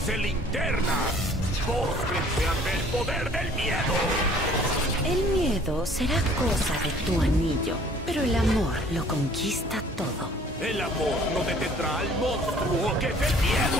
¡Lance linterna! ¡Póstrense ante el poder del miedo! El miedo será cosa de tu anillo, pero el amor lo conquista todo. El amor no detendrá al monstruo que es el miedo.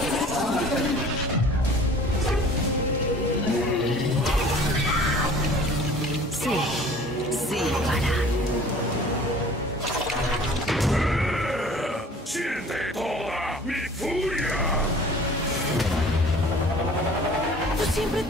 Sí,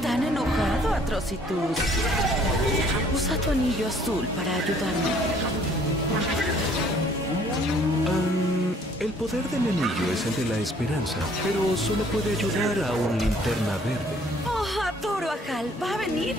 tan enojado, Atrocitus. Usa tu anillo azul para ayudarme. Am, el poder del anillo es el de la esperanza, pero solo puede ayudar a un linterna verde. Oh, adoro a Hal. ¿Va a venir?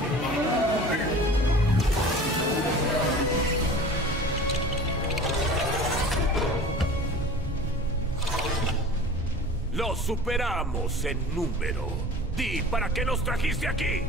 Los superamos en número. Di, ¿para qué nos trajiste aquí?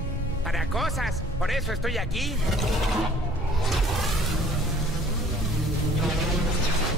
Para cosas, por eso estoy aquí.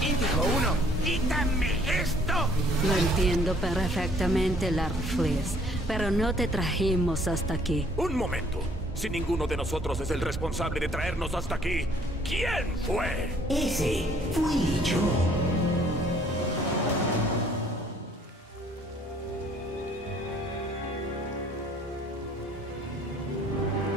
Índigo 1, quítame esto. Lo entiendo perfectamente, Larfleas, pero no te trajimos hasta aquí. Un momento. Si ninguno de nosotros es el responsable de traernos hasta aquí, ¿quién fue? Ese fui yo.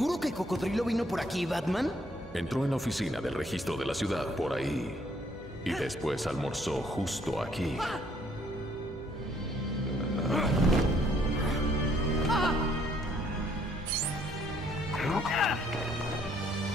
¿Seguro que Cocodrilo vino por aquí, Batman? Entró en la oficina del registro de la ciudad, por ahí. Y después almorzó justo aquí.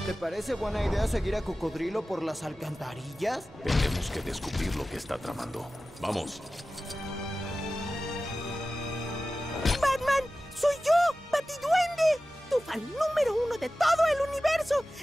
¿Te parece buena idea seguir a Cocodrilo por las alcantarillas? Tenemos que descubrir lo que está tramando. ¡Vamos!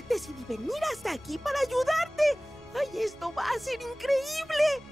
Decidí venir hasta aquí para ayudarte. ¡Ay, esto va a ser increíble!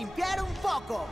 Limpiar un poco!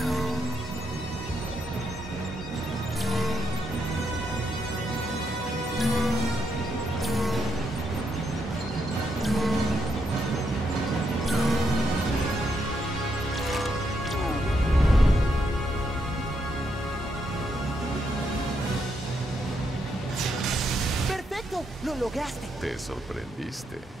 Te sorprendiste.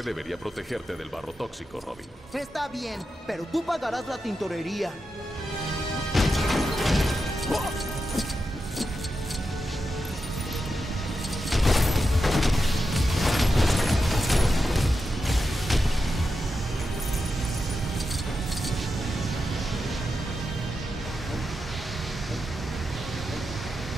Debería protegerte del barro tóxico, Robin. Está bien, pero tú pagarás la tintorería.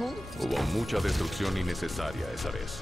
Hubo mucha destrucción innecesaria esa vez.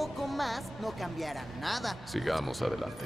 Poco más no cambiará nada. Sigamos adelante.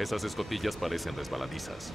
Esas escotillas parecen resbaladizas.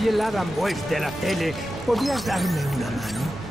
Soy el Adam West de la tele. ¿Podrías darme una mano?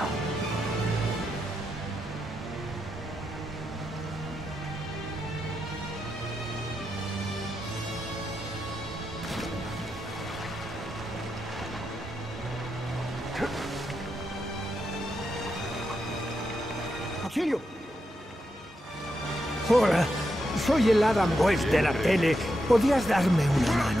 Soy el Adam West de la tele. ¿Podrías darme una mano?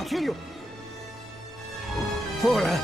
¡Auxilio! Hola,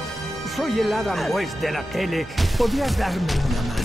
soy el Adam West de la tele. ¿Podrías darme una mano?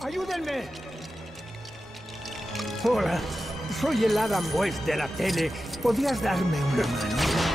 ¡Ayúdenme! Hola, soy el Adam West de la tele. ¿Podrías darme una mano?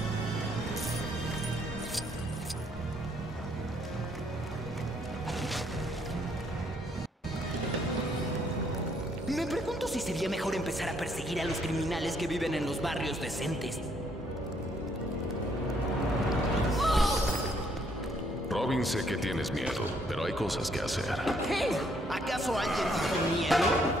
Robin, sé que tienes miedo, pero hay cosas que hacer. ¿Qué? ¿Acaso alguien dijo miedo?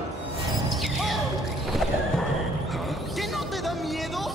¿Qué no te da miedo?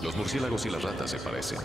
Los murciélagos y las ratas se parecen.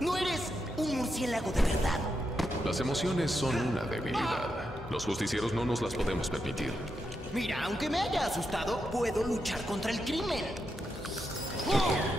No eres un murciélago de verdad. Las emociones son una debilidad. Los justicieros no nos las podemos permitir. Mira, aunque me haya asustado, puedo luchar contra el crimen. Me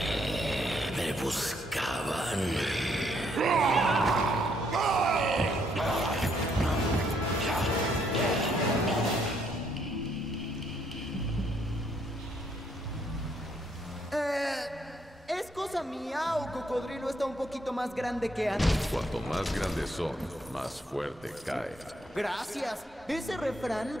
grande que antes? Cuanto más grandes son, más fuerte cae. Gracias. Ese refrán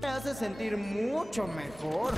me hace sentir mucho mejor.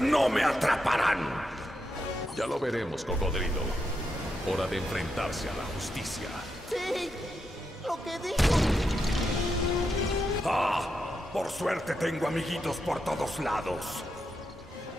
No me atraparán. Ya lo veremos, cocodrilo. Hora de enfrentarse a la justicia. Sí, lo que dijo. Ah, por suerte tengo amiguitos por todos lados.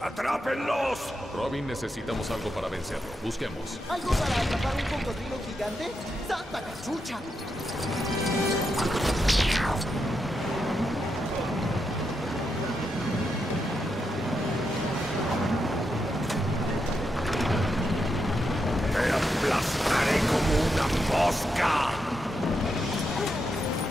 ¡Atrápenlos! Robin, necesitamos algo para vencerlo. Busquemos. ¿Algo para atrapar un cocodrilo gigante? ¡Santa cachucha!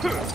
No!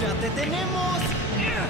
¡Ya te tenemos!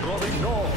Robin, no.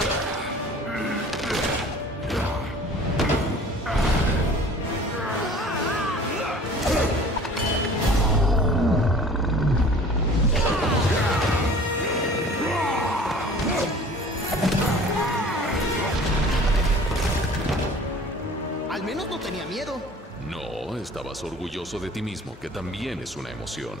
Orgulloso de ti mismo, que también es una emoción.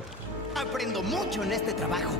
Aprendo mucho en este trabajo.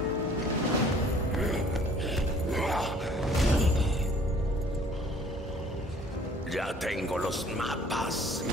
Ya tengo los mapas.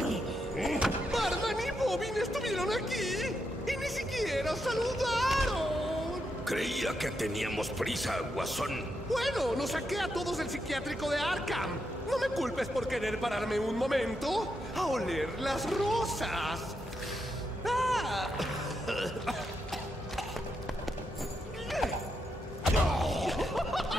Barman y Bobin estuvieron aquí y ni siquiera saludaron. Creía que teníamos prisa, guasón. Bueno, nos saqué a todos del psiquiátrico de Arkham. No me culpes por querer pararme un momento a oler las rosas.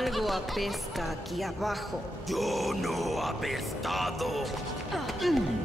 Algo apesta aquí abajo. Yo no apestado.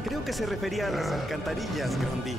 Creo que se refería a las alcantarillas, Grundy.